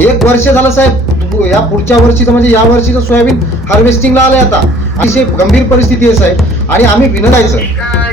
एक वर्ष झालं साहेब या पुढच्या वर्षीचं म्हणजे या वर्षीचं सोयाबीन हार्वेस्टिंगला आलंय आता. अतिशय गंभीर परिस्थिती आहे साहेब. आणि आम्ही विनंतायचं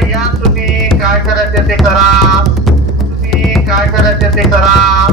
या तुम्ही काय करायचं ते करा. तुम्ही काय करायचं ते करा.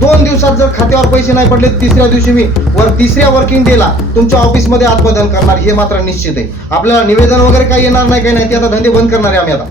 दोन दिवसात जर खात्यावर पैसे नाही पडले तिसऱ्या दिवशी मी वर तिसऱ्या वर्किंग डेला तुमच्या ऑफिसमध्ये आत्मदहन करणार हे मात्र निश्चित आहे. आपल्याला निवेदन वगैरे काही येणार नाही काही नाही ते आता धंदे बंद करणार आहे आम्ही आता.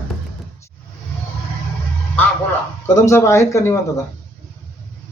हा बोला. कदम साहेब आहेत का निवांत आता?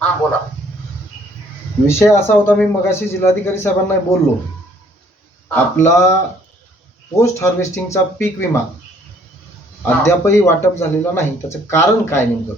हा बोला. विषय असा होता मी मगाशी जिल्हाधिकारी साहेबांना बोललो. आपला पोस्ट हार्वेस्टिंगचा पीक विमा अद्यापही वाटप झालेला नाही. त्याचं कारण काय नेमकं?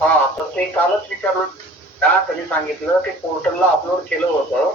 हा तर ते कालच विचारलं. का? त्यांनी सांगितलं ते पोर्टलला अपलोड केलं होतं.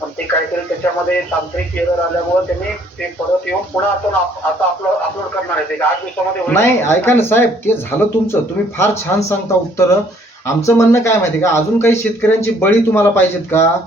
पण ते काहीतरी त्याच्यामध्ये तांत्रिक एरर आल्यामुळे त्यांनी ते परत येऊन पुन्हा आता आता अपलोड अपलोड करणार आहे ते आठ दिवसामध्ये. नाही ऐका ना साहेब ते झालं तुमचं. तुम्ही फार छान सांगता उत्तर. आमचं म्हणणं काय माहिती का? अजून काही शेतकऱ्यांची बळी तुम्हाला पाहिजेत का?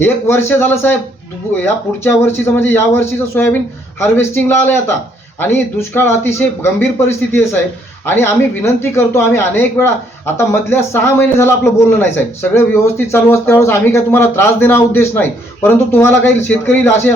एक वर्ष झालं साहेब या पुढच्या वर्षीचं म्हणजे या वर्षीचं सोयाबीन हार्वेस्टिंगला आलंय आता. आणि दुष्काळ अतिशय गंभीर परिस्थिती आहे साहेब. आणि आम्ही विनंती करतो आम्ही अनेक वेळा आता मधल्या सहा महिने झालं आपलं बोलणं नाही साहेब. सगळं व्यवस्थित चालू असल्यावर आम्ही काय तुम्हाला त्रास देणार उद्देश नाही. परंतु तुम्हाला काही शेतकरी असे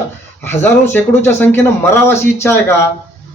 हजारो शेकडोच्या संख्येनं मराव अशी इच्छा आहे का?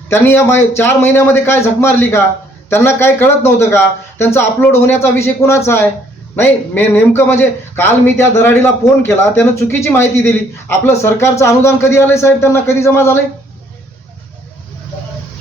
त्यांनी या चार महिन्यामध्ये काय झक मारली का? त्यांना काय कळत नव्हतं का? त्यांचा अपलोड होण्याचा विषय कुणाचा आहे? नाही मे नेमकं म्हणजे काल मी त्या दराडीला फोन केला त्यानं चुकीची माहिती दिली. आपलं सरकारचं अनुदान कधी आलंय साहेब? त्यांना कधी जमा झालंय?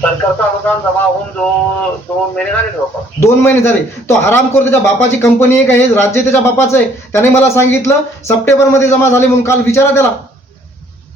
सरकारचं अनुदान जमा होऊन दो दोन महिने झाले दोन महिने झाले. तो हरामखोर त्याच्या बापाची कंपनी आहे का हे राज्य त्याच्या बापाचं आहे. त्याने मला सांगितलं सप्टेंबरमध्ये जमा झाले म्हणून काल विचारा त्याला.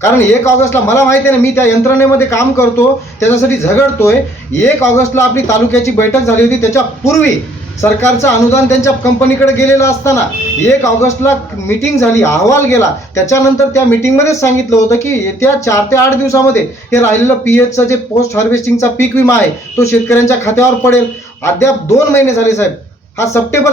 कारण एक ऑगस्टला मला माहिती आहे ना मी त्या यंत्रणेमध्ये काम करतो त्याच्यासाठी झगडतोय. एक ऑगस्टला आपली तालुक्याची बैठक झाली होती त्याच्या पूर्वी सरकारचं अनुदान त्यांच्या कंपनीकडे गेलेलं असताना एक ऑगस्टला मीटिंग झाली अहवाल गेला. त्याच्यानंतर त्या मीटिंगमध्येच सांगितलं होतं की येत्या चार ते आठ दिवसामध्ये हे राहिलेलं पी एचचं जे पोस्ट हार्वेस्टिंगचा पीक विमा आहे तो शेतकऱ्यांच्या खात्यावर पडेल. अद्याप दोन महिने झाले साहेब. हा सप्टेंबर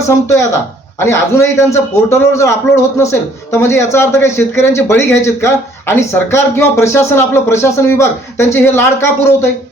संपतोय आता. आणि अजूनही त्यांचं पोर्टलवर जर अपलोड होत नसेल तर म्हणजे याचा अर्थ काही शेतकऱ्यांचे बळी घ्यायचेत का? आणि सरकार किंवा प्रशासन आपलं प्रशासन विभाग त्यांचे हे लाड का पुरवत आहे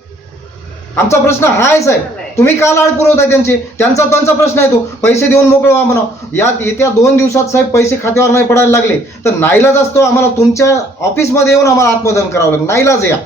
आमचा प्रश्न हा आहे साहेब. तुम्ही का लाड पुरवताय त्यांचे? त्यांचा त्यांचा प्रश्न आहे तो. पैसे देऊन मोकळ व्हा म्हणा. यात येत्या दोन दिवसात साहेब पैसे खात्यावर नाही पडायला लागले तर नाईलाज असतो. आम्हाला तुमच्या ऑफिसमध्ये येऊन आम्हाला आत्मदहन करावं लागेल. नाईलाज या.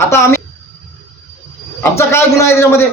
आता आम्ही आमचा काय गुन्हा आहे त्याच्यामध्ये?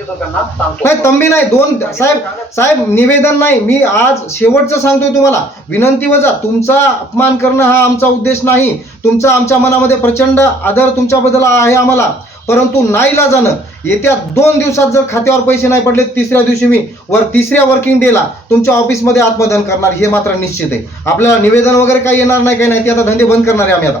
नाही तंबी नाही दोन साहेब साहेब निवेदन नाही. मी आज शेवटचं सांगतोय तुम्हाला. विनंती वजा तुमचा अपमान करणं हा आमचा उद्देश नाही. तुमचा आमच्या मनामध्ये प्रचंड आदर तुमच्याबद्दल आहे आम्हाला. परंतु नाईला जाणं. येत्या दोन दिवसात जर खात्यावर पैसे नाही पडले तिसऱ्या दिवशी मी वर तिसऱ्या वर्किंग डेला तुमच्या ऑफिसमध्ये आत्मदहन करणार. हे मात्र निश्चित आहे. आपल्याला निवेदन वगैरे काही येणार नाही काही नाही. ते आता धंदे बंद करणार आहे आम्ही आता.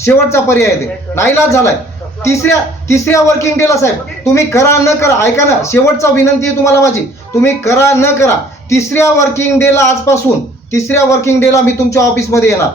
शेवटचा पर्याय आहे ते. नाईलाज झालाय. तिसऱ्या तिसऱ्या वर्किंग डेला साहेब तुम्ही करा न करा ऐका ना शेवटचा विनंती आहे तुम्हाला माझी. तुम्ही करा न करा. तिसऱ्या वर्किंग डेला आजपासून तिसऱ्या वर्किंग डेला मी तुमच्या ऑफिसमध्ये येणार.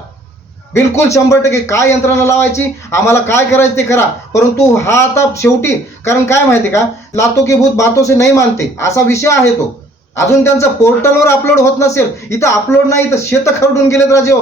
बिलकुल शंभर टक्के काय यंत्रणा लावायची आम्हाला काय करायचं ते करा. परंतु हा आता शेवटी कारण काय माहिती का? लातो की भूत बातो से नाही मानते. असा विषय आहे तो. अजून त्यांचं पोर्टलवर अपलोड होत नसेल इथं अपलोड नाही तर शेत खरडून गेलेत राजे हो.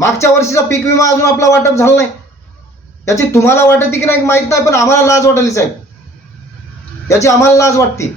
मागच्या वर्षीचा पीक विमा अजून आपला वाटप झाला नाही. याची तुम्हाला वाटते की नाही माहीत नाही पण आम्हाला लाज वाटली साहेब. याची आम्हाला लाज वाटते.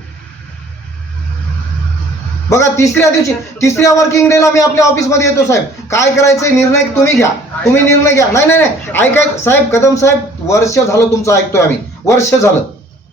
बघा तिसऱ्या दिवशी तिसऱ्या वर्किंग डेला मी आपल्या ऑफिसमध्ये येतो साहेब. काय करायचं निर्णय तुम्ही घ्या. तुम्ही निर्णय घ्या. नाही नाही नाही. ऐकाय साहेब कदम साहेब वर्ष झालं तुमचं ऐकतोय आम्ही. वर्ष झालं.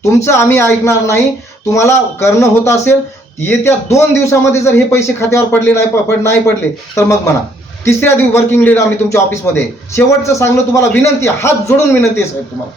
तुमचं आम्ही ऐकणार नाही. तुम्हाला करणं होत असेल येत्या दोन दिवसामध्ये जर हे पैसे खात्यावर पडले नाही पड नाही पडले तर मग म्हणा. तिसऱ्या दिवस वर्किंग डेला आम्ही तुमच्या ऑफिसमध्ये. शेवटचं सांगणं तुम्हाला विनंती हात जोडून विनंती आहे साहेब तुम्हाला.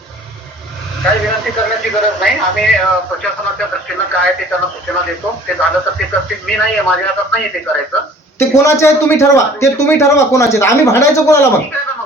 काही विनंती करण्याची गरज नाही. आम्ही प्रशासनाच्या दृष्टीनं काय ते त्यांना सूचना देतो. ते झालं तर ते करतील. मी नाहीये माझ्या हातात नाहीये ते करायचं. ते कोणाचे आहेत तुम्ही ठरवा. ते तुम्ही ठरवा कोणाचे आहेत. आम्ही भांडायचं कोणाला मग.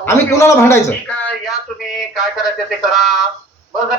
आम्ही कुणाला भांडायचं? ठीक आहे या तुम्ही काय करायचं ते करा. बघा.